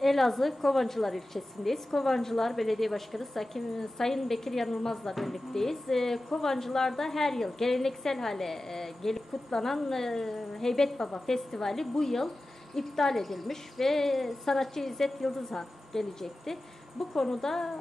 Elazığ Kovancılar ilçesindeyiz. Kovancılar Belediye Başkanı Sayın Bekir Yanılmaz'la birlikteyiz. Ee, Kovancılar'da her yıl geleneksel hale e, gelip kutlanan e, Heybet Baba Festivali bu yıl iptal edilmiş ve sanatçı İzzet Yıldızhan gelecekti. Bu konuda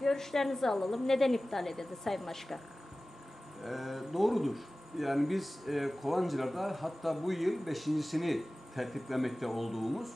görüşlerinizi alalım. Neden iptal edildi Sayın Başkan? Ee, doğrudur. Yani biz e, Kovancılar'da hatta bu yıl beşincisini tertiplemekte olduğumuz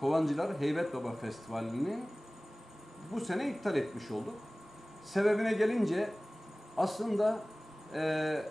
Kovancılar Heybet Baba Festivali'ni bu sene iptal etmiş olduk. Sebebine gelince aslında e,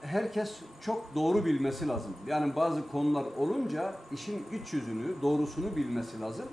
herkes çok doğru bilmesi lazım. Yani bazı konular olunca işin iç yüzünü, doğrusunu bilmesi lazım.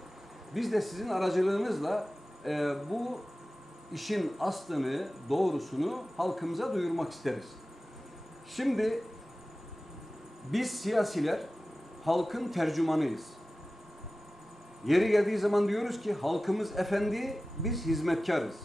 Biz de sizin aracılığınızla e, bu işin aslını, doğrusunu halkımıza duyurmak isteriz. Şimdi biz siyasiler halkın tercümanıyız. Yeri geldiği zaman diyoruz ki halkımız efendi, biz hizmetkarız.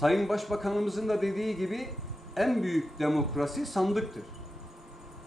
Sayın Başbakanımızın da dediği gibi en büyük demokrasi sandıktır.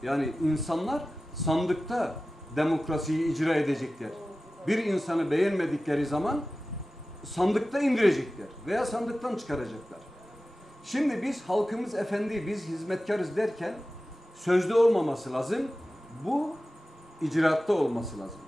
Yani insanlar sandıkta demokrasiyi icra edecekler. Bir insanı beğenmedikleri zaman sandıkta indirecekler veya sandıktan çıkaracaklar. Şimdi biz halkımız efendi, biz hizmetkarız derken sözde olmaması lazım. Bu icraatta olması lazım.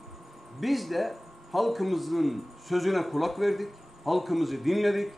Biz de halkımızın sözüne kulak verdik. Halkımızı dinledik.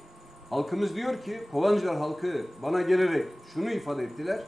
Halkımız diyor ki Kovancılar halkı bana gelerek şunu ifade ettiler.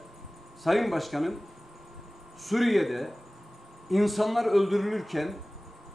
Sayın Başkanım Suriye'de insanlar öldürülürken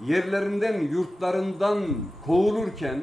yerlerinden, yurtlarından kovulurken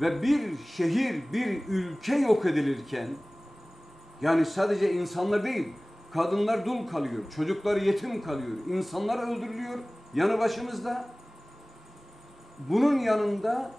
ve bir şehir, bir ülke yok edilirken yani sadece insanlar değil, kadınlar dul kalıyor, çocuklar yetim kalıyor, insanlar öldürülüyor yanı başımızda. Bunun yanında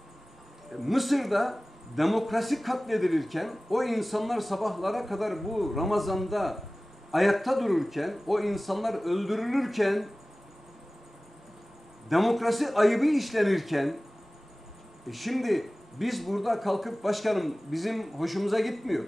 e, Mısır'da demokrasi katledilirken o insanlar sabahlara kadar bu Ramazan'da ayakta dururken, o insanlar öldürülürken demokrasi ayıbı işlenirken e şimdi biz burada kalkıp başkanım bizim hoşumuza gitmiyor.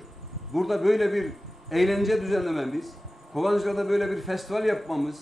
Burada böyle bir eğlence düzenlememiz, Kovancı'da böyle bir festival yapmamız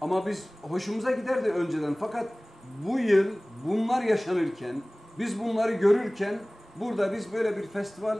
ama biz hoşumuza giderdi önceden fakat bu yıl bunlar yaşanırken biz bunları görürken burada biz böyle bir festival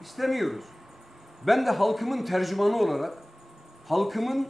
istemiyoruz. Ben de halkımın tercümanı olarak halkımın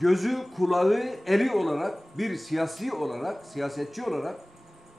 gözü, kulağı, eli olarak bir siyasi olarak, siyasetçi olarak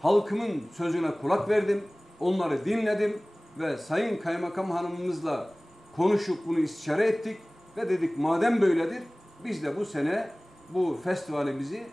halkımın sözüne kulak verdim. Onları dinledim ve Sayın Kaymakam Hanımımızla konuşup bunu istişare ettik ve dedik madem böyledir biz de bu sene bu festivalimizi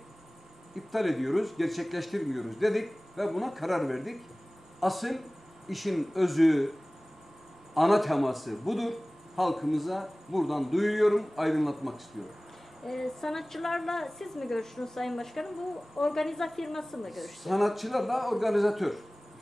iptal ediyoruz, gerçekleştirmiyoruz dedik ve buna karar verdik. Asıl işin özü, ana teması budur. Halkımıza buradan duyuruyorum, aydınlatmak istiyorum. Ee, sanatçılarla siz mi görüştünüz Sayın Başkanım? Bu organize firması mı görüştü? Sanatçılarla organizatör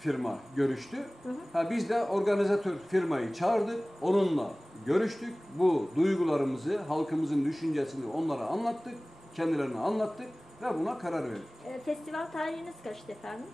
firma görüştü. Hı hı. Ha, biz de organizatör firmayı çağırdık, onunla görüştük. Bu duygularımızı, halkımızın düşüncesini onlara anlattık, kendilerine anlattık ve buna karar verdik. Ee, festival tarihiniz kaçtı efendim?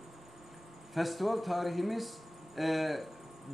Festival tarihimiz e,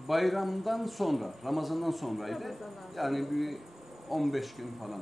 bayramdan sonra, Ramazan'dan sonraydı. Ramazan'dan Yani bir 15 gün falan.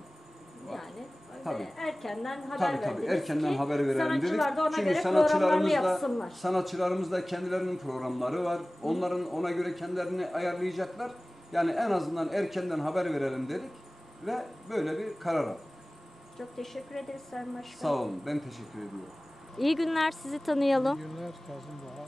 var. Yani Tabii. öyle erkenden haber Tabii tabii erkenden ki haber verelim dedik. ona Çünkü göre sanatçılarımız da, sanatçılarımız da kendilerinin programları var. Onların ona göre kendilerini ayarlayacaklar. Yani en azından erkenden haber verelim dedik ve böyle bir karar aldık. Çok teşekkür ederiz Sayın Başkan. Sağ olun. Ben teşekkür ediyorum. İyi günler sizi tanıyalım. İyi günler Kazım Doğa.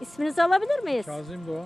İsminizi alabilir miyiz? Kazım Doğa.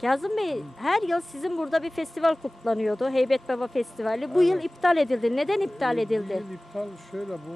Kazım Bey her yıl sizin burada bir festival kutlanıyordu. Heybet Baba Festivali. Bu Evet. yıl iptal edildi. Neden iptal Bu edildi? yıl iptal şöyle bu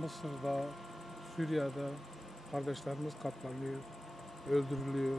Mısır'da, Suriye'de kardeşlerimiz katlanıyor, öldürülüyor.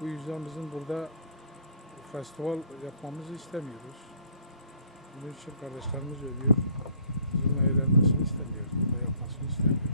Bu yüzden bizim burada festival yapmamızı istemiyoruz. Bunun için kardeşlerimiz ölüyor. Bizim eğlenmesini istemiyoruz, burada yapmasını istemiyoruz.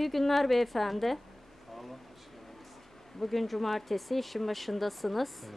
İyi günler beyefendi. Bugün cumartesi işin başındasınız. Evet.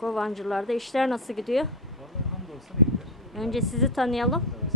Kovancılarda işler nasıl gidiyor? Vallahi hamdolsun iyidir. Önce sizi tanıyalım. Evet.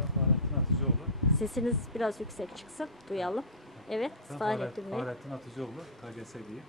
Ben Fahrettin Atıcıoğlu. Sesiniz biraz yüksek çıksın. Duyalım. Evet, Ben Fahrettin Bey. Fahrettin Atıcıoğlu, KGS'liyim.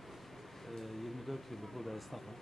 Ee, 24 yıldır burada esnafım.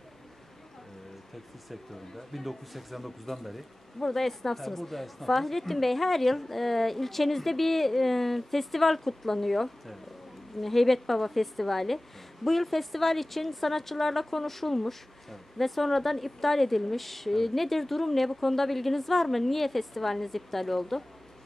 Ee, tekstil sektöründe. 1989'dan beri. Burada esnafsınız. burada esnafım. Fahrettin Bey her yıl e, ilçenizde bir e, festival kutlanıyor. Evet. Heybet Baba Festivali. Bu yıl festival için sanatçılarla konuşulmuş Evet. ve sonradan iptal edilmiş. E, Nedir durum ne? Bu konuda bilginiz var mı? Niye festivaliniz iptal oldu?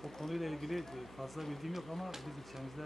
O konuyla ilgili e, fazla bilgim yok ama biz ilçemizde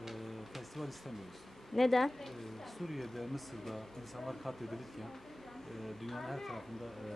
e, festival istemiyoruz. Neden? Ee, Suriye'de, Mısır'da insanlar katledilirken, e, dünyanın her tarafında e,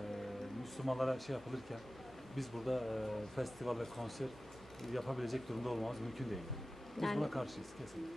Müslümanlara şey yapılırken biz burada e, festival ve konser yapabilecek durumda olmamız mümkün değil. Biz Yani- buna karşıyız kesin.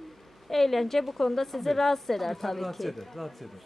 Eğlence bu konuda sizi Tabii. rahatsız eder Tabii, rahatsız ki. eder, rahatsız eder.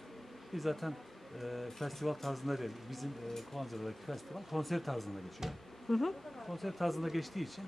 Biz zaten e, festival tarzında değil, bizim e, Kovancılar'daki festival konser tarzında geçiyor. Hı hı. Konser tarzında geçtiği için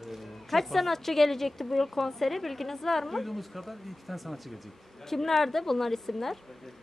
e, çok Kaç sanatçı gelecekti bu yıl konsere bilginiz var mı? Duyduğumuz kadar iki tane sanatçı gelecek. Kimlerdi bunlar isimler?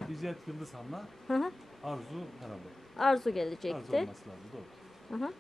İzzet Yıldız Han'la Hı hı. Arzu herhalde. Arzu Arzu gelecekti. olması lazım, doğru. Hı hı.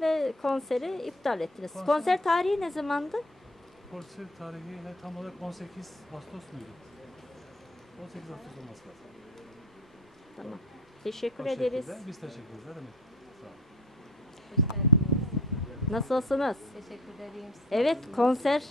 Ve konseri iptal ettiniz. Konser- Konser tarihi ne zamandı? Konser tarihi ne, tam olarak 18 Ağustos muydu? 18 Ağustos olması lazım. Tamam. Teşekkür O ederiz. şekilde Biz teşekkür ederiz. Ne demek? Sağ olun. Hoş geldiniz. Nasılsınız? Teşekkür ederim. Evet konser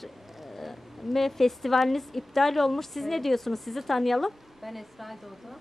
ve festivaliniz iptal olmuş. Siz ne diyorsunuz? Sizi tanıyalım. Ben Esra Doğdu.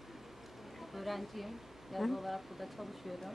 Öğrenciyim. Yaz olarak burada çalışıyorum.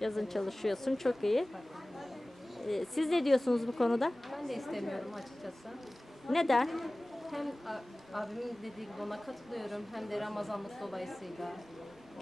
Yazın çalışıyorsun. Çok iyi. E, Siz ne diyorsunuz bu konuda? Ben de istemiyorum açıkçası. Neden? Hem abimin dediği gibi ona katılıyorum hem de Ramazanlık dolayısıyla.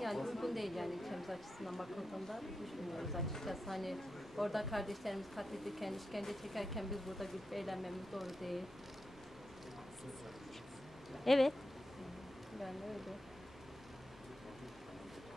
Yani uygun değil yani ülkemiz açısından bakıldığında düşünmüyoruz açıkçası. Hani orada kardeşlerimiz katledilirken, işkence çekerken biz burada gülüp eğlenmemiz doğru değil. Evet. Yani öyle.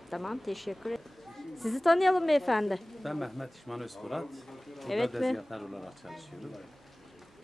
Tamam. Teşekkür ederim. Sizi tanıyalım beyefendi. Ben Mehmet İşman Özkurat. Burada Evet mi? olarak çalışıyorum.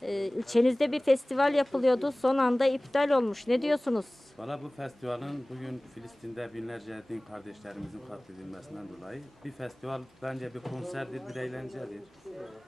E, ilçenizde bir festival yapılıyordu. Son anda iptal olmuş. Ne diyorsunuz? Bana bu festivalin bugün Filistin'de binlerce din kardeşlerimizin katledilmesinden dolayı bir festival bence bir konserdir, bir eğlencedir.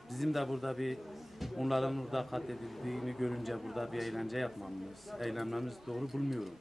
Bizim de burada bir onların burada katledildiğini görünce burada bir eğlence yapmamız, eğlenmemiz doğru bulmuyorum.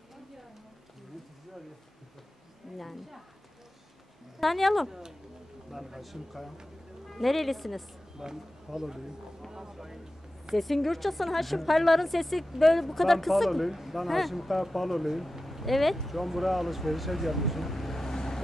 Yani. Tanıyalım. Ben Haşim Kaya. Nerelisiniz? Ben Paloluyum. Sesin Gürçasın Haşim. Parların sesi böyle bu kadar ben kısık? Paloluyum. Ben He. Haşim Kaya Paloluyum. Evet. Şu an buraya alışverişe gelmişim.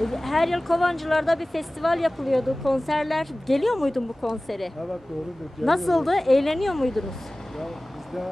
E, Her yıl Kovancılar'da bir festival yapılıyordu. Konserler. Geliyor muydun bu konsere? Evet doğrudur. geliyorum. Nasıldı? Eğleniyor muydunuz? Ya bizde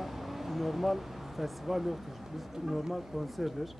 normal festival yoktur. Biz normal konserdir.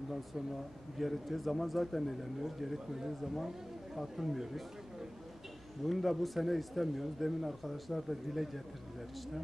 Bundan sonra gerektiği zaman zaten eğleniyoruz. Gerekmediği zaman katılmıyoruz. Bunu da bu sene istemiyoruz. Demin arkadaşlar da dile getirdiler işte.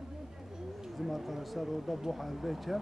Bizim arkadaşlar orada bu haldeyken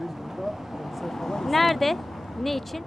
biz burada konser falan. Nerede? Ne için?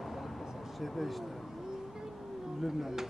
şeyde işte Lübnan'da.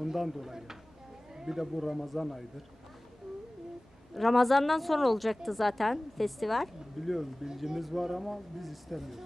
Ondan dolayı. Bir de bu Ramazan ayıdır. Ramazan'dan sonra olacaktı zaten festival. Biliyorum bilgimiz var ama biz istemiyoruz.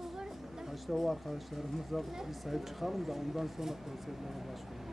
İşte o arkadaşlarımıza bir sahip çıkalım da ondan sonra konserlere başlayalım.